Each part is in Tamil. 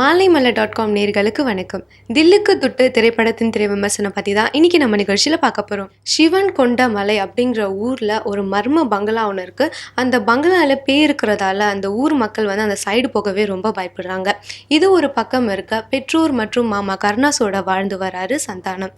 மாலைமலை டாட் காம் நேர்களுக்கு வணக்கம். தில்லுக்கு துட்டு திரைப்படத்தின் திரை விமர்சனம் பற்றி தான் இன்றைக்கி நம்ம நிகழ்ச்சியில் பார்க்க போகிறோம் சிவன் கொண்ட மலை அப்படிங்கிற ஊரில் ஒரு மர்ம பங்களா ஒன்று இருக்குது அந்த பங்களாவில் பேய் இருக்கிறதால அந்த ஊர் மக்கள் வந்து அந்த சைடு போகவே ரொம்ப பயப்படுறாங்க. இது ஒரு பக்கம் இருக்க பெற்றோர் மற்றும் மாமா கருணாஸோட வாழ்ந்து வராரு சந்தானம்.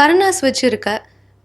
கருணாஸ் வச்சுருக்க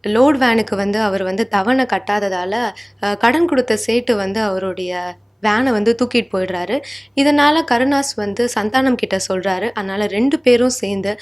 லோட் வேனுக்கு வந்து அவர் வந்து தவணை கட்டாததால் கடன் கொடுத்த சேட்டு வந்து அவருடைய வேனை வந்து தூக்கிட்டு போயிடுறாரு. இதனால் கருணாஸ் வந்து சந்தானம் கிட்ட சொல்கிறாரு அதனால் ரெண்டு பேரும் சேர்ந்து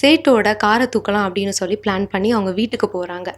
சேட்டோட காரை தூக்கலாம் அப்படின்னு சொல்லி பிளான் பண்ணி அவங்க வீட்டுக்கு போகிறாங்க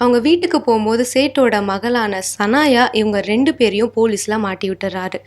அவங்க வீட்டுக்கு போகும்போது சேட்டோட மகளான சனாயா இவங்க ரெண்டு பேரையும் போலீஸில் மாட்டி விட்டுறாரு.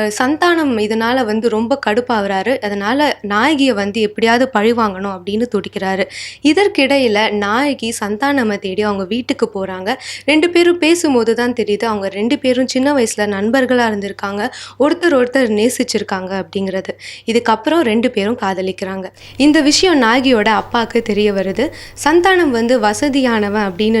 சந்தானம் இதனால் வந்து ரொம்ப கடுப்பாகிறாரு. அதனால் நாயகியை வந்து எப்படியாவது பழி வாங்கணும் அப்படின்னு துடிக்கிறாரு. இதற்கிடையில் நாயகி சந்தானமை தேடி அவங்க வீட்டுக்கு போகிறாங்க ரெண்டு பேரும் பேசும்போது தான் தெரியுது. அவங்க ரெண்டு பேரும் சின்ன வயசில் நண்பர்களாக இருந்திருக்காங்க. ஒருத்தர் ஒருத்தர் நேசிச்சிருக்காங்க அப்படிங்கிறது. இதுக்கப்புறம் ரெண்டு பேரும் காதலிக்கிறாங்க. இந்த விஷயம் நாயகியோட அப்பாவுக்கு தெரிய வருது. சந்தானம் வந்து வசதியானவன் அப்படின்னு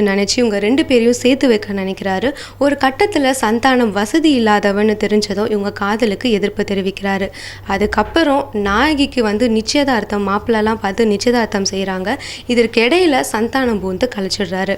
நினச்சி இவங்க ரெண்டு பேரையும் சேர்த்து வைக்க நினைக்கிறாரு. ஒரு கட்டத்தில் சந்தானம் வசதி இல்லாதவன்னு தெரிஞ்சதும் இவங்க காதலுக்கு எதிர்ப்பு தெரிவிக்கிறாரு. அதுக்கப்புறம் நாயகிக்கு வந்து நிச்சயதார்த்தம் மாப்பிள்ளலாம் பார்த்து நிச்சயதார்த்தம் செய்கிறாங்க இதற்கு இடையில சந்தானம் பூந்து கழிச்சிடுறாரு.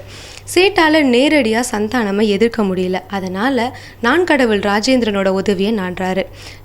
சேட்டால நேரடியாக சந்தானமை எதிர்க்க முடியல. அதனால் நான் கடவுள் ராஜே ராஜேந்திரனோட உதவியை நாடுறாரு.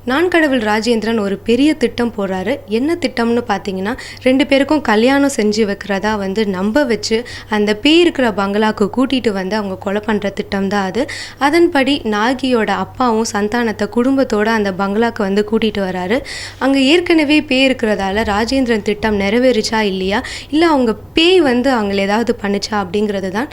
நான் கடவுள் ராஜேந்திரன் ஒரு பெரிய திட்டம் போடுறாரு. என்ன திட்டம்னு பார்த்தீங்கன்னா ரெண்டு பேருக்கும் கல்யாணம் செஞ்சு வைக்கிறதா வந்து நம்ப வச்சு அந்த பேய் இருக்கிற பங்களாக்கு கூட்டிகிட்டு வந்து அவங்க கொலை பண்ணுற திட்டம் தான் அது. அதன்படி நாகியோட அப்பாவும் சந்தானத்தை குடும்பத்தோட அந்த பங்களாக்கு வந்து கூட்டிகிட்டு வராரு. அங்கே ஏற்கனவே பேய் இருக்கிறதால ராஜேந்திரன் திட்டம் நிறைவேறிச்சா இல்லையா? இல்லை அவங்க பேய் வந்து அவங்கள ஏதாவது பண்ணுச்சா அப்படிங்கிறது தான்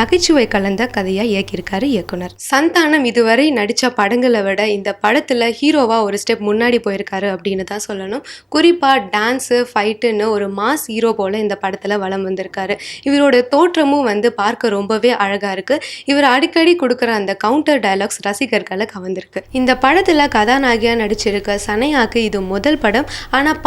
நகைச்சுவை கலந்த கதையாக இயக்கியிருக்காரு இயக்குனர். சந்தானம் இதுவரை நடித்த படங்களை விட இந்த படத்தில் ஹீரோவாக ஒரு ஸ்டெப் முன்னாடி போயிருக்காரு அப்படின்னு தான் சொல்லணும். குறிப்பாக டான்ஸு ஃபைட்டுன்னு ஒரு மாஸ் ஹீரோ போல் இந்த படத்தில் வளம் வந்திருக்காரு. இவரோட தோற்றமும் வந்து பார்க்க ரொம்பவே அழகாக இருக்குது இவர் அடிக்கடி கொடுக்குற அந்த கவுண்டர் டைலாக்ஸ் ரசிகர்களை கவர்ந்திருக்கு. இந்த படத்தில் கதாநாயகியாக நடிச்சிருக்க சனையாக்கு இது முதல் படம். ஆனால்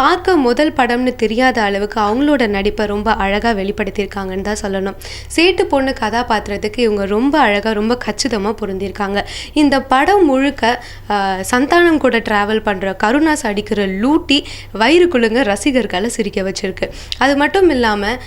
பார்க்க முதல் படம்னு தெரியாத அளவுக்கு அவங்களோட நடிப்பை ரொம்ப அழகாக வெளிப்படுத்தியிருக்காங்கன்னு தான் சொல்லணும். சேட்டு பொண்ணு கதாபாத்திரத்துக்கு இவங்க ரொம்ப அழகாக ரொம்ப கச்சிதமாக பொருந்திருக்காங்க இந்த படம் முழுக்க சந்தானம் கூட ட்ராவல் பண்ணுற கருணாஸ் அடிக்கிற லூட்டி வயிறு குழுங்க ரசிகர்களை சிரிக்க வச்சிருக்கு. அது மட்டும் இல்லாமல்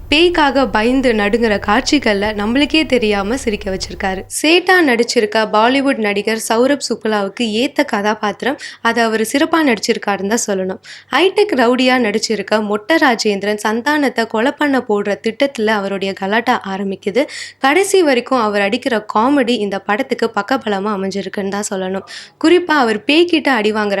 பேய்க்காக பயந்து நடுங்கிற காட்சிகளில் நம்மளுக்கே தெரியாமல் சிரிக்க வச்சிருக்காரு. சேட்டா நடிச்சிருக்க பாலிவுட் நடிகர் சௌரப் சுக்லாவுக்கு ஏற்ற கதாபாத்திரம் அதை அவர் சிறப்பாக நடிச்சிருக்காருன்னு தான் சொல்லணும். ஹைடெக் ரவுடியாக நடிச்சிருக்க மொட்டை ராஜேந்திரன் சந்தானத்தை கொலை பண்ண போடுற திட்டத்தில் அவருடைய கலாட்டா ஆரம்பிக்குது. கடைசி வரைக்கும் அவர் அடிக்கிற காமெடி இந்த படத்துக்கு பக்கபலமாக அமைஞ்சிருக்கு. அமைஞ்சிருக்குன்னு தான் சொல்லணும். குறிப்பாக அவர் பேய்கிட்ட அடி வாங்குற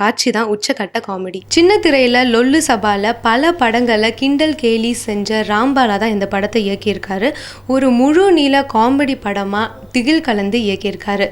காட்சி தான் உச்சக்கட்ட காமெடி. சின்ன திரையில் லொல்லு சபால பல படங்களை கிண்டல் கேலி செஞ்ச ராம்பாலா தான் இந்த படத்தை இயக்கியிருக்காரு. ஒரு முழு நீள காமெடி படமாக திகில் கலந்து இயக்கியிருக்காரு.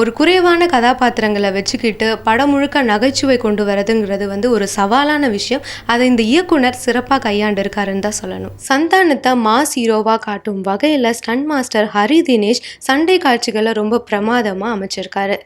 ஒரு குறைவான கதாபாத்திரங்களை வச்சுக்கிட்டு படம் முழுக்க நகைச்சுவை கொண்டு வரதுங்கிறது வந்து ஒரு சவாலான விஷயம். அதை இந்த இயக்குனர் சிறப்பாக கையாண்டிருக்காருன்னு தான் சொல்லணும். சந்தானத்தை மாஸ் ஹீரோவாக காட்டும் வகையில் ஸ்டன் மாஸ்டர் ஹரி தினேஷ் சண்டை காட்சிகளை ரொம்ப பிரமாதமாக அமைச்சிருக்காரு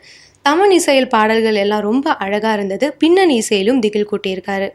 தமிழ் இசையில் பாடல்கள் எல்லாம் ரொம்ப அழகாக இருந்தது. பின்னணி இசையிலும் திகில் கூட்டியிருக்காரு.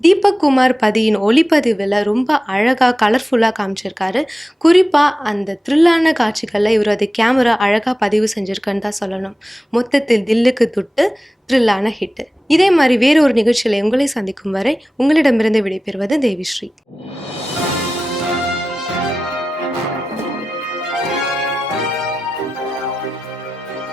தீபக் குமார் பதியின் ஒளிப்பதிவில் ரொம்ப அழகாக கலர்ஃபுல்லாக காமிச்சிருக்காரு. குறிப்பாக அந்த த்ரில்லான காட்சிகளில் இவரது கேமரா அழகாக பதிவு செஞ்சுருக்குன்னு தான் சொல்லணும். மொத்தத்தில் தில்லுக்கு துட்டு த்ரில்லான ஹிட்டு இதே மாதிரி வேறு ஒரு நிகழ்ச்சியில் உங்களை சந்திக்கும் வரை உங்களிடமிருந்து விடைபெறுவது தேவிஸ்ரீ.